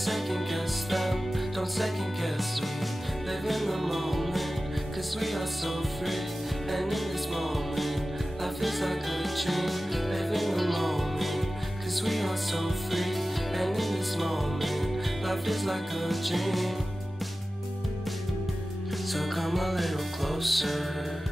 second guess them, don't second guess we Live in the moment, cause we are so free. And in this moment, life is like a dream Live in the moment, cause we are so free. And in this moment, life is like a dream So come a little closer.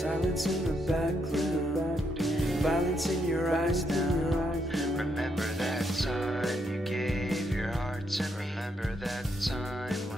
Silence in the background, violence in your eyes now. Remember that time you gave your heart to me. Remember that time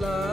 Love